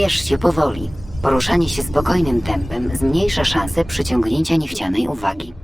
Spiesz się powoli. Poruszanie się spokojnym tempem zmniejsza szanse przyciągnięcia niechcianej uwagi.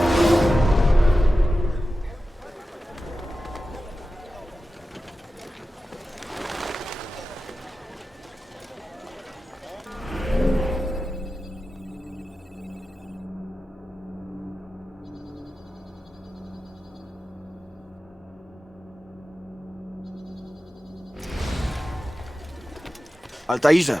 Altairze,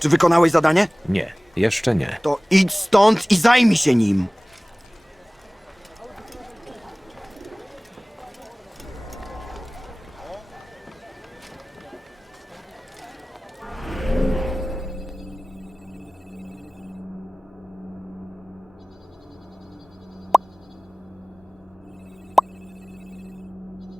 czy wykonałeś zadanie? Nie, jeszcze nie. To idź stąd i zajmij się nim.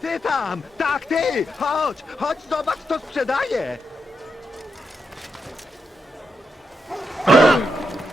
Ty tam! Tak, ty! Chodź! Chodź, zobacz, co sprzedaje!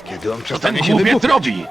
Kiedy on przestanie się głupiec robi?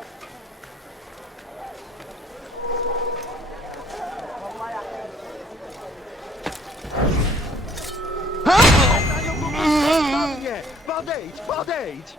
Nie! Podejdź, podejdź!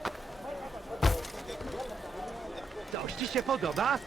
Coś ci się podoba?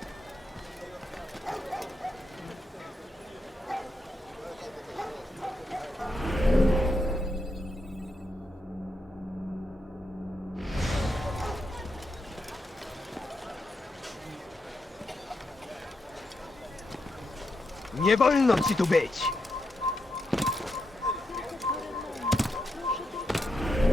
Nie wolno ci tu być!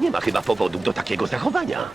Nie ma chyba powodów do takiego zachowania.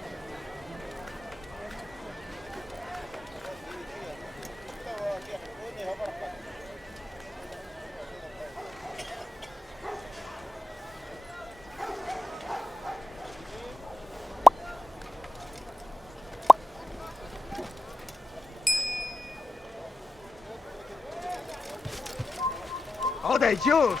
Odejdź już!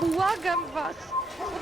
Błagam was!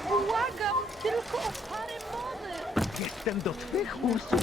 Błagam tylko o parę monet! Jestem do twych usług!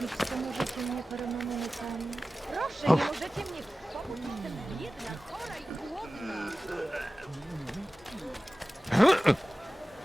Nie wspomożecie mnie paroma monetami? Proszę, nie możecie mnie wspomóc! Jestem biedna, chora i głodna!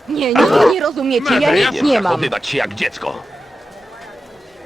Nie, nie, nie rozumiecie, ja nic nie mam! zachowywać się jak dziecko.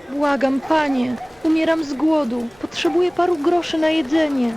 Błagam, panie, umieram z głodu. Potrzebuję paru groszy na jedzenie.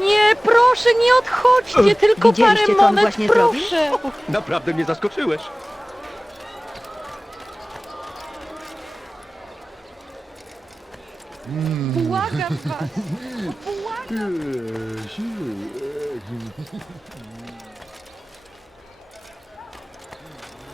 Nie, proszę, nie odchodźcie, tylko parę co on monet, właśnie zrobił? proszę! Naprawdę mnie zaskoczyłeś! Błagam was! Błagam!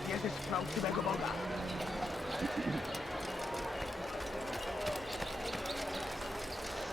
Wierzysz w fałszywego Boga!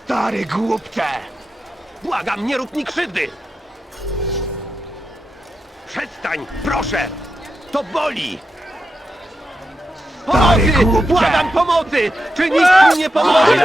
Stary głupcze! Błagam, nie rób mi krzywdy! Przestań, proszę! To boli! Pomocy! głupcze! Błagam pomocy! Czy nikt mi nie pomoże?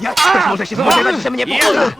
Jak ktoś może się spodziewać, że mnie pokona?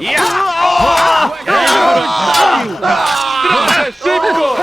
Ja! Trochę szybko!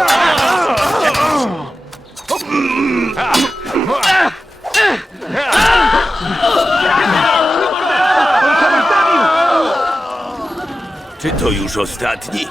Czy to już ostatni?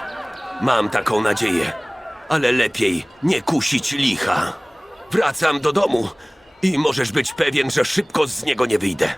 Mam taką nadzieję. Ale lepiej nie kusić licha. Wracam do domu i możesz być pewien, że szybko z niego nie wyjdę.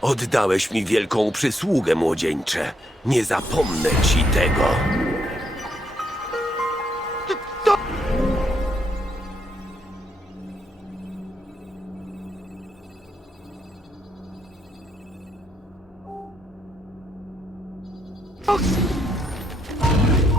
Oddałeś mi wielką przysługę, młodzieńcze. Nie zapomnę ci tego.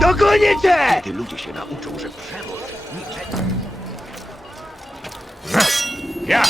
Dogonię cię! Kiedy ludzie się nauczą, że przemoc niczego... Ja!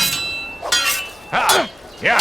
Ha! Ja!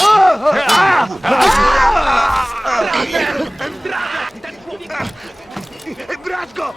Brać go!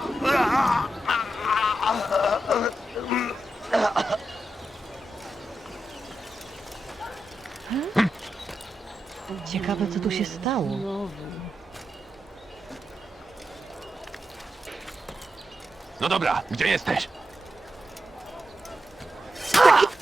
Ciekawe, co tu się stało. No dobra, gdzie jesteś?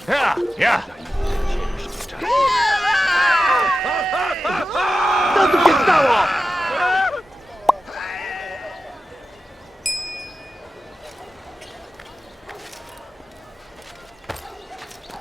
Ja! Ja! Co tu się stało?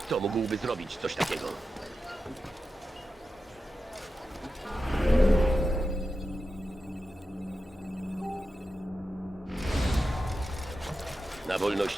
Kto mógłby zrobić coś takiego?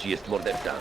Wolności jest morderca.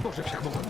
Boże wszechmogący.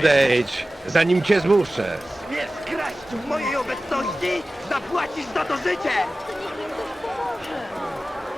Odejdź, zanim cię zmuszę. Wiesz, kraść w mojej obecności? Zapłacisz za to życie!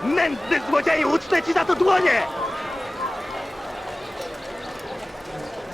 Nędzny złodzieju, ucztę ci za to dłonie!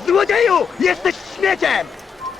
Złodzieju! Jesteś śmieciem!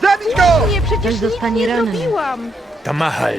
Zabij go! Nie, przecież Ktoś nic zostanie nie ranny. zrobiłam. Tamahal!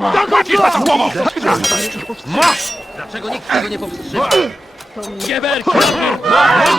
Dokąd go! głową! Masz! Dlaczego nikt tego nie powstrzymał? Giebercie!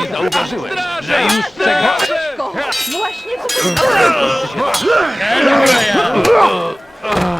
Nie zauważyłem, że już przegrałem! Ko, Właśnie to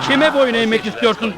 Kime boyun eğmek istiyorsun?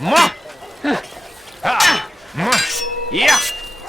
Ma! Ha! Ma! Ja!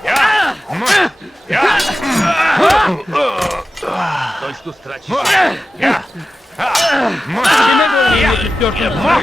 Ja! Ma! Ja! Ktoś tu stracił. Ja! Ha! Ma! Kime boyun eğmek istiyorsun? Ma!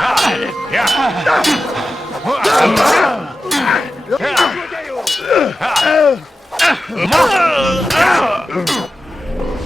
Ha! Ja!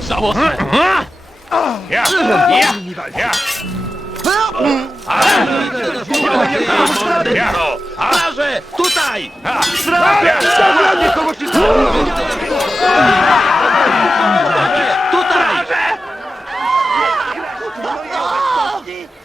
Żałosne! Ja! Ja! Ja! Ja! Straże! Tutaj! Tutaj!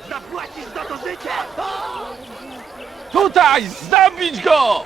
Zapłacisz za to życie! Tutaj! Zabić go!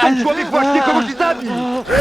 Ten człowiek właśnie kogoś zabił!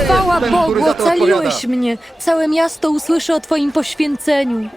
Chwała Bogu, ocaliłeś mnie. Całe miasto usłyszy o twoim poświęceniu.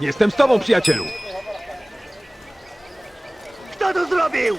Jestem z tobą, przyjacielu! Kto to zrobił?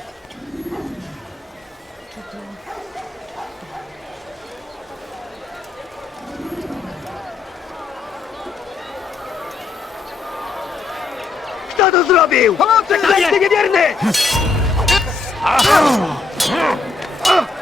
To zrobił? Przeklęty niewierny!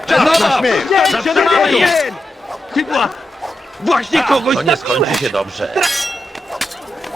Czas na śmierć! Zatrzymamy je! Chyba właśnie kogoś To nie skończy się dobrze.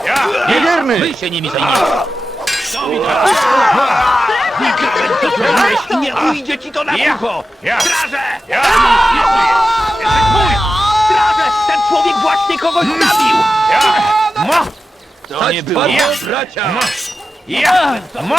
Ja! Niewierny! Wy się nimi zajmiecie. Nie ujdzie ci to na Ja! ucho! Straże! Ja! Straże! Ten człowiek właśnie kogoś zabił! Ja! Ma! To nie było. Ja! bracia! Ja! Ma!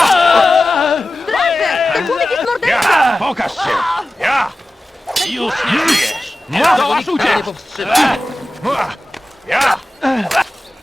Ten człowiek jest mordercą! Ja! Pokaż się! Ja! Już nie żyjesz! Ma! To nikt tego nie powstrzyma! Ma! Ja!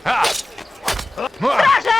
Ha! Straże!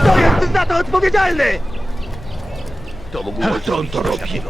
Kto jest za to odpowiedzialny? To mogło co on to robi?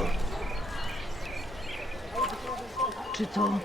Czy to...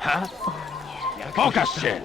Ha? O nie. Pokaż się!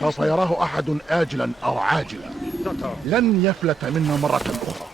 سوف يراه أحد آجلا أو عاجلا لن يفلت منا مرة أخرى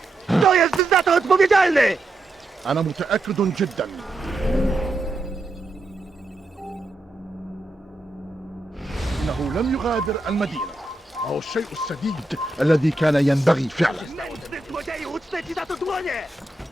أنا متأكد جدا إنه لم يغادر المدينة أو الشيء السديد الذي كان ينبغي فعله Nędzny złodzieju, ucnę ci za to dłonie!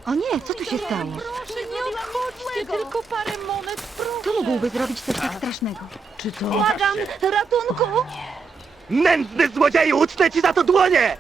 O nie, co tu się stało? Proszę, nie odchodźcie, tylko parę monet, proszę. Kto mógłby zrobić coś tak strasznego? Czy to... Błagam, ratunku! Nędzny złodzieju, ucnę ci za to dłonie!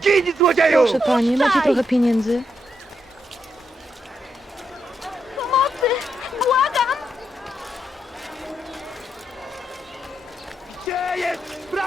Gin, złodzieju! Proszę panie, macie trochę pieniędzy?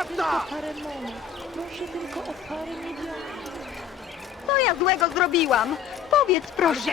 Parę monet. Proszę tylko o parę milionów. Co ja złego zrobiłam? Powiedz proszę!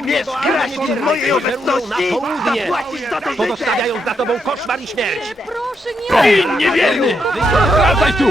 Śmiesz kraść w mojej obecności? Zapłacisz za to życie! Pozostawiając za tobą koszmar i śmierć! Proszę, nie... Ty niewierny! Wracaj tu!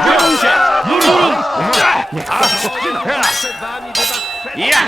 Tchórzu! Ja!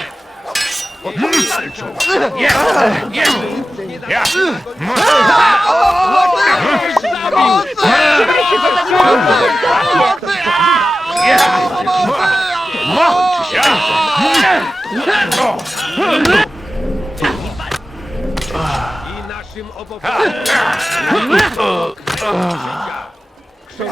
Ja! Ja! I naszym obowiązkiem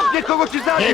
Właśnie kogo ci zabił!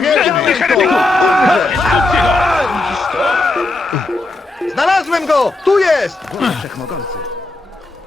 Znalazłem go! Tu jest! Wszechmogący.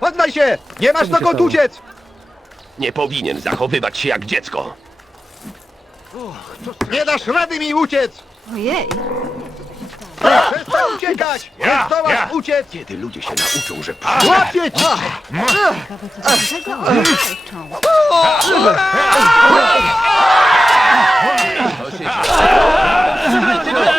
Poddaj się! Nie masz dokąd uciec! Nie powinien zachowywać się jak dziecko. Nie dasz rady mi uciec! Ojej! Przestań uciekać! Ja! Zdołasz Ja! uciec! Kiedy ludzie się nauczą, że Łapię cię! Czego one walczą?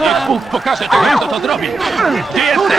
Niech Bóg pokaże tobie, kto to zrobi! Gdzie jesteś?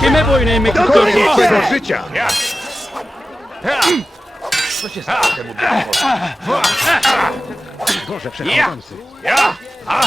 Kime boyunayım ekliyorum. Twojego życia! Ja! Ja! Co się stało temu? Boże Ja! Ja! A!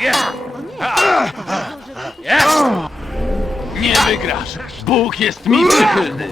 Ja! Ja! Nie wygrasz! Bóg jest mi przychylny!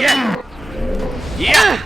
Ja! Yeah!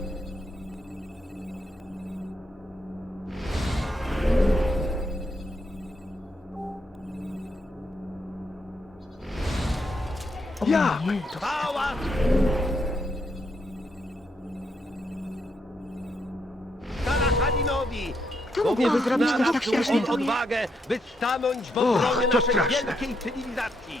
Tarachaninowi! Kto mógłby zrobić coś tak strasznego? odwagę, by stanąć w obronie naszej straszne. wielkiej cywilizacji.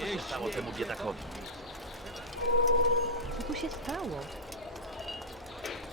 Co się stało temu biedakowi? Co tu się stało?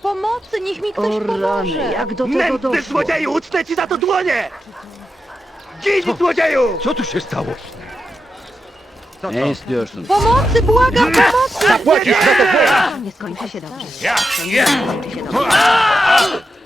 Pomocy, niech mi ktoś pomoże! jak do tego Nędzny doszło? złodzieju, ucnę ci za to dłonie! Gin, złodzieju! Co tu się stało? Ne istiyorsun? Pomocy, błagam, pomocy! Zapłacisz za to Nie skończy się dobrze. Ja! Ja! Skończy się dobrze.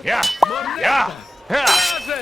Ja! Ja! Ja!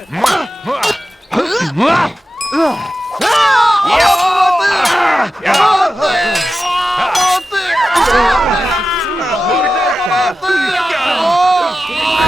Chwała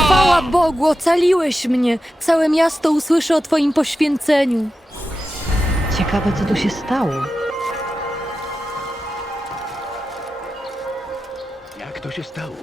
Chwała Bogu, ocaliłeś mnie! Całe miasto usłyszy o twoim poświęceniu. Ciekawe, co tu się stało. Jak to się stało?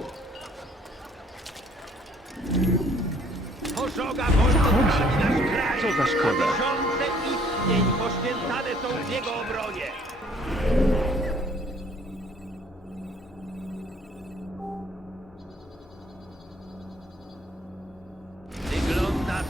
Pożoga wolno nasz kraj! Co za szkoda. Tysiące istnień poświęcane są w jego obronie!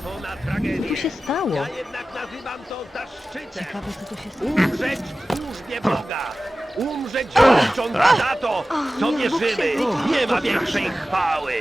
Co tu się stało? Ja jednak nazywam to zaszczytem. Ciekawe, co tu się stało. Umrzeć w służbie Boga! Umrzeć walcząc za to, co wierzymy! Nie ma większej chwały!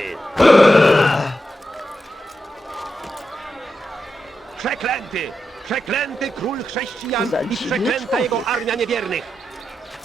Przeklęty! Przeklęty król chrześcijan i przeklęta jego armia niewiernych!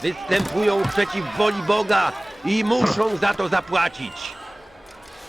Występują przeciw woli Boga i muszą za to zapłacić!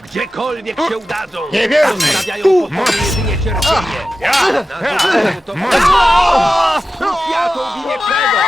Gdziekolwiek się udadzą, Niewierny! stawiają po sobie jedynie cierpienie! Ja! Nazywają to krucjatą w imię czego?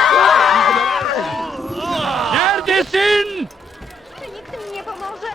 Mierdy syn! Czy nikt mi nie pomoże?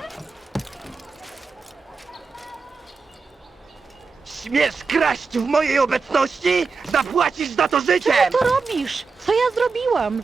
Śmiesz kraść w mojej obecności? Zapłacisz za to życiem! Co to robisz? Co ja zrobiłam?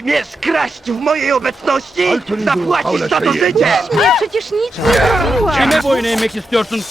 Śmiesz kraść w mojej obecności? Nie Zapłacisz za to życiem! Nie, przecież nic nie zrobiłam. Kime boyun eğmek istiyorsun?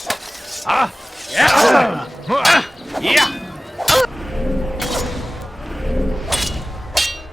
Ja!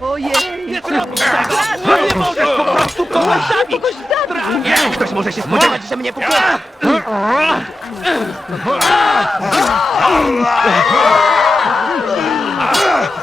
Ojej! Nie zrobisz tego! Nie możesz po prostu kogoś zabić! Ktoś może się spodziewać, że mnie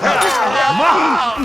pokocha!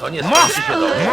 To nie skończy się dobrze.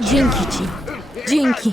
Dzięki ci. Dzięki.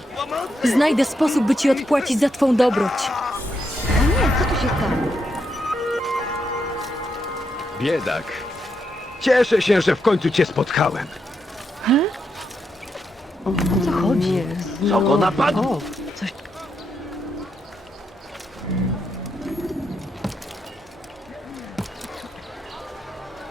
Znajdę sposób, by ci odpłacić za twą dobroć. O nie, co tu się stało? Biedak. Cieszę się, że w końcu cię spotkałem. O co chodzi? Co go napadło? Coś...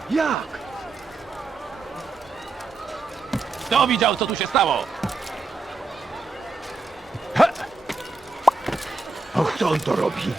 Jak? Kto widział, co tu się stało? Och, co on to robi?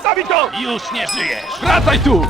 Stawi to! Już nie żyjesz! Wracaj tu!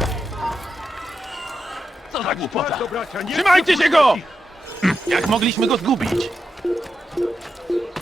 Co za głupota! Bardzo, bracia, nie... Trzymajcie się go! Jak mogliśmy go zgubić?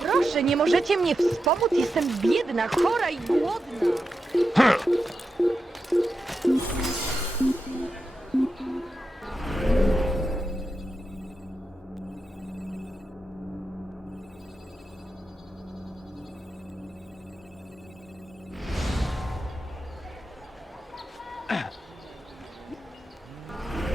Proszę, nie możecie mnie wspomóc? Jestem biedna, chora i głodna.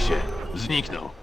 Się. Zniknął.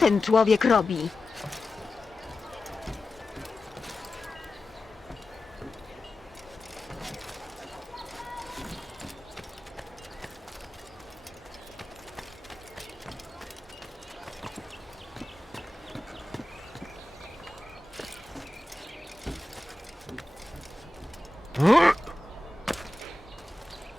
ten człowiek robi?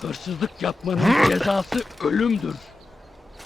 Hırsızlık yapmanın cezası ölümdür.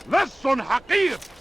Ve son hakir!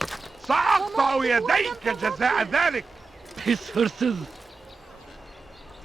سأقطع يديك جزاء ذلك Pis hırsız.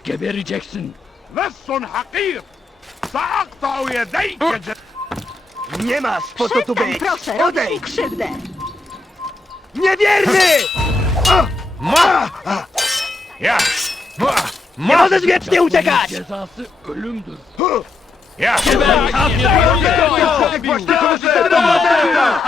Gebereceksin. لص حقير سأقطع يديك جزاء Nie masz po co tu Przestań, być! proszę, robisz mi Odejdź! krzywdę. Niewierny! Ma! Ja! Ma! Nie możesz wiecznie uciekać! Cezası ölümdür. Ja! Właśnie do morderstwa!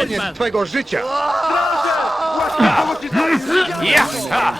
Koniec twego życia! Ja! Ha!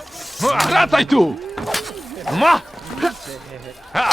Wracaj tu! Ma! Ha!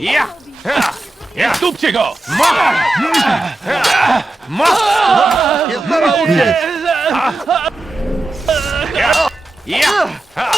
Ja! Ha! Ja! Dupcie go! Ma! Ha! Ma! Nie uciec! Ja! Ja! Ha!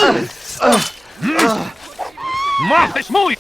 Ma! Jesteś mój!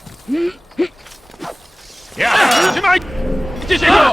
Ja! Trzymaj! Gdzie się go!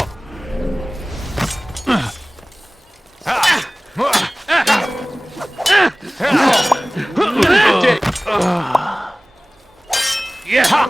Ja!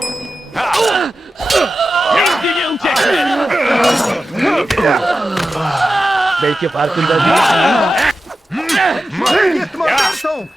Nigdy nie uciekniesz! Belki farkında değil. Jest mordercą!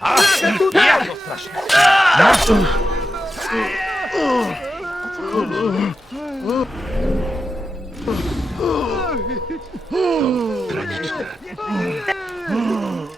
Ja!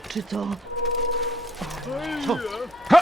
Czy to...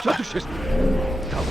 Co tu się stało?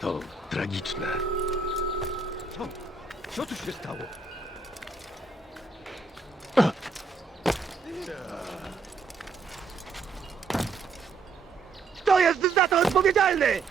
To tragiczne. Co? Co tu się stało? Kto jest za to odpowiedzialny?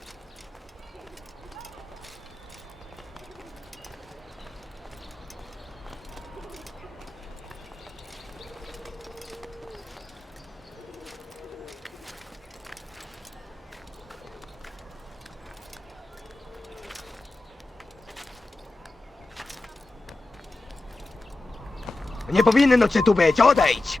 Nie powinno cię tu być, odejdź!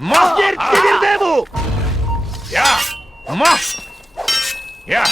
Ma! Śmierć niewiernemu! Ja! Ma! Ja!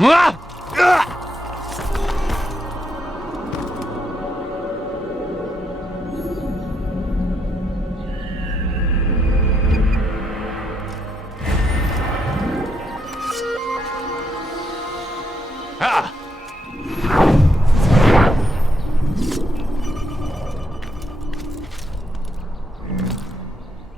Ma!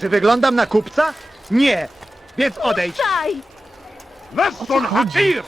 Czy wyglądam na kupca? Nie! Więc odejdź! Puszczaj! Lesson Hadir!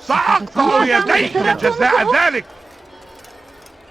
Saakto jedejkę, czy se Azeryk!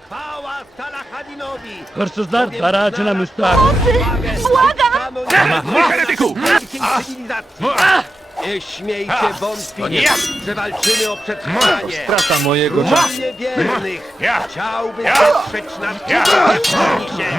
Chwała Salahadinowi! Hırsızlar para açına müstahak. Pomocy! Błagam! Mahmut! Heretyku! Cywilizacji! Ah! Nie śmiejcie wątpić, nie. że walczymy o przetrwanie! Strata mojego czasu! niewiernych! Ja! Chciałby Ja! wesprzeć nas Ja! się!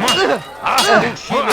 Musimy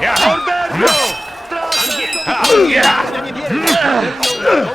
Ja! Ja!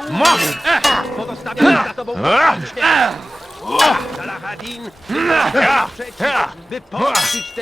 Ma! Pozostawiamy za tobą Salahadin! Ja! By pomścić te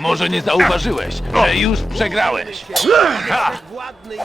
Może nie zauważyłeś, że już przegrałeś. władny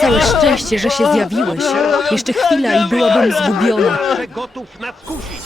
Całe szczęście, że się zjawiłeś. Jeszcze chwila i byłabym zgubiona. Gotów nas kusić!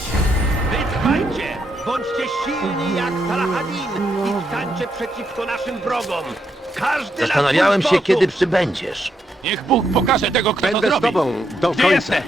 Wytrwajcie! Bądźcie silni jak Salahadin i stańcie przeciwko naszym wrogom! Każdy na Zastanawiałem swój się, sposób. kiedy przybędziesz. Niech Bóg pokaże tego, kto to Będę z zrobi. tobą do Gdzie końca. jesteś?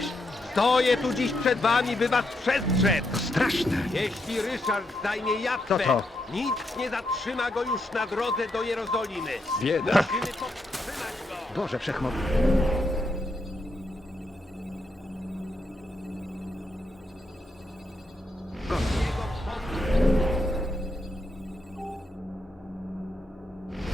Stoję tu dziś przed wami, by was przestrzec! Straszne! Jeśli Ryszard zajmie Jatwę, To nic nie zatrzyma go już na drodze do Jerozolimy. Bieda. Musimy powstrzymać go! Boże wszechmogący!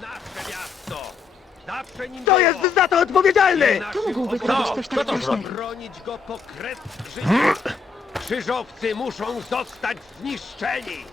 Nasze miasto! Zawsze nim Kto jest za to odpowiedzialny? Naszym mógłby zrobić coś tak strasznego? Bronić go po kres. Krzyżowcy muszą zostać zniszczeni!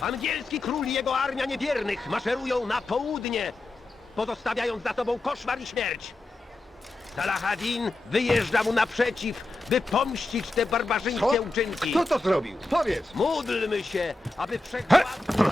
Angielski król i jego armia niewiernych maszerują na południe, pozostawiając za sobą koszmar i śmierć. Salahadin wyjeżdża mu naprzeciw, by pomścić te barbarzyńskie Co? uczynki. Kto to zrobił? Powiedz! Módlmy się, aby wszechwładny...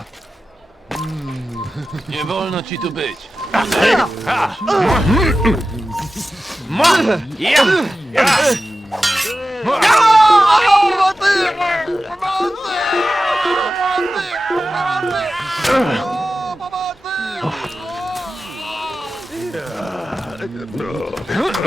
Nie wolno ci tu być.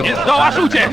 Nie zdołasz uciec!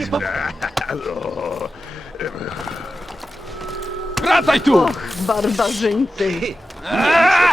Wracaj tu! Barbarzyńcy.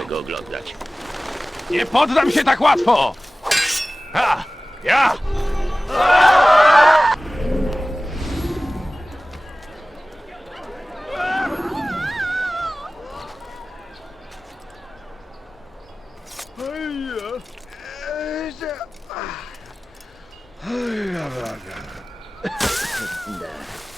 Tego oglądać. Nie poddam się tak łatwo! Ha! Ja!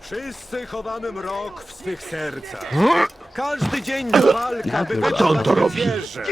Wszyscy chowamy mrok w swych sercach. Każdy dzień to walka, by wytrwać wieżę.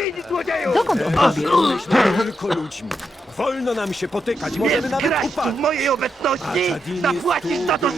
Dokąd on pobiegł? Jesteśmy tylko ludźmi. Wolno nam się potykać, możemy nawet upadać. mojej A obecności Jadin jest tu,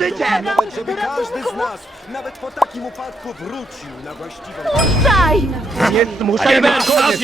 Nawet żeby każdy z nas, nawet po takim upadku wrócił na właściwą Daj! Nie zmuszaj na koniec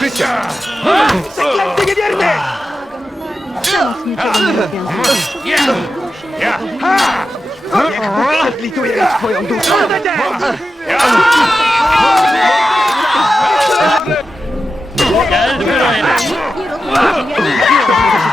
życia! Przeklęty niewierny! Przemoc niczego nie rozwiązuje. Niech Bóg zlituje twoją duszę!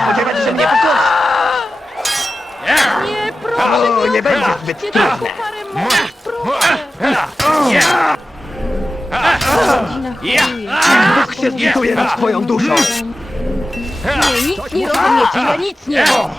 Spodziewać się mnie pokoju! Nie, proszę, O, nie będzie zbyt trudne! parę moc, proszę. Bóg się zlituje nad twoją duszą! Nie, nic nie rozumiecie, ja nic nie wiem.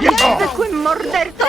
Jest zwykłym mordercą,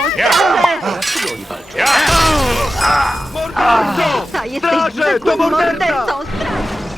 Morderco! Ta jesteś zwykłym mordercą, straż!